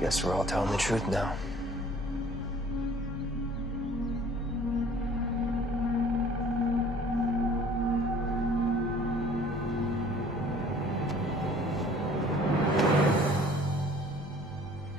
guess we're all telling the truth now.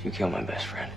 You killed my best friend.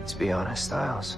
Let's be honest, Stiles.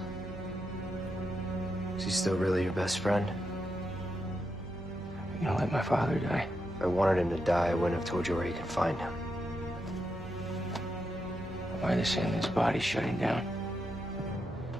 Is he still really your best friend? You gonna let my father die? If I wanted him to die, I wouldn't have told you where you could find him. Why are they saying his body's shutting down?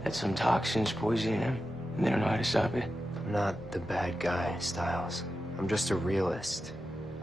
That some toxins poisoning him, and they don't know how to stop it? I'm not the bad guy, Stiles. I'm just a realist.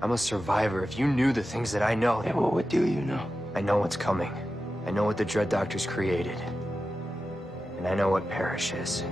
I'm a survivor. If you knew the things that I know, Yeah, well, what do you know? I know what's coming. I know what the Dread Doctors created. And I know what Parrish is.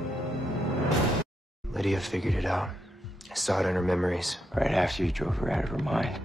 Lydia figured it out. I saw it in her memories. Right after you drove her out of her mind.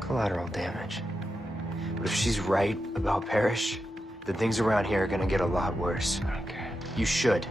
Collateral damage. But if she's right about Parrish, then things around here are gonna get a lot worse. I don't care. You should.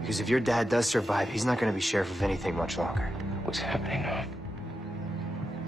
Because if your dad does survive, he's not gonna be sheriff of anything much longer. What's happening now?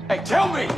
Hey, tell me!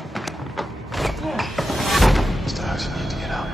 Stiles, you need to get up.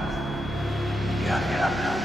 You gotta get up now.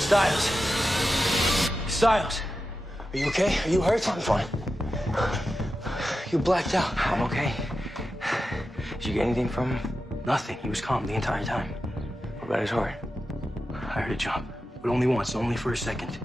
Stiles! Stiles! Are you okay? Are you hurt? I'm fine. You blacked out. I'm okay. Did you get anything from him? Nothing. He was calm the entire time. What about his heart? I heard a jump, but only once, only for a second.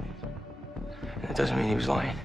That doesn't mean he was lying.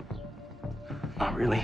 Not really.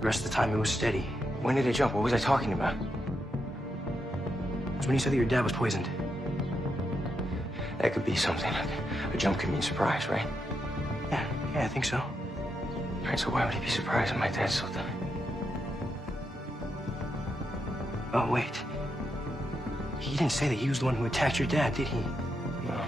The rest of the time, it was steady. When did it jump? What was I talking about? It was when you said that your dad was poisoned. That could be something. A jump could mean surprise, right? Yeah, I think so. All right, so why would he be surprised that my dad's still dying? Oh, wait. He didn't say that he was the one who attacked your dad, did he? No.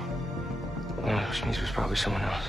No, which means it was probably someone else.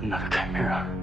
Another chimera.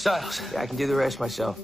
Stiles, Yeah, I can do the rest myself.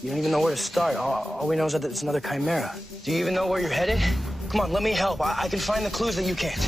you don't even know where to start. All, all we know is that it's another chimera. Do you even know where you're headed? Come on, let me help. I, I can find the clues that you can't.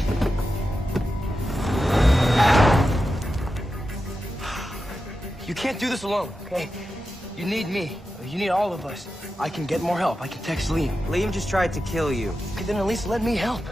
You can't do this alone, okay? You need me. You need all of us. I can get more help. I can text Liam. Liam just tried to kill you. Okay, then at least let me help.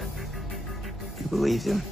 You believed him?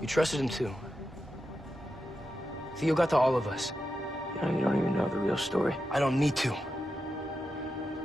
You trusted him too. Theo got to all of us. You, you don't even know the real story. I don't need to.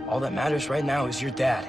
All that matters right now is your dad.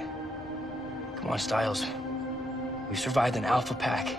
Come on, Stiles. We survived an alpha pack.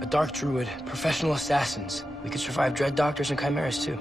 A dark druid, professional assassins. We could survive dread doctors and chimeras too.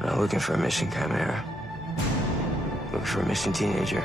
Not looking for a missing chimera. Looking for a missing teenager.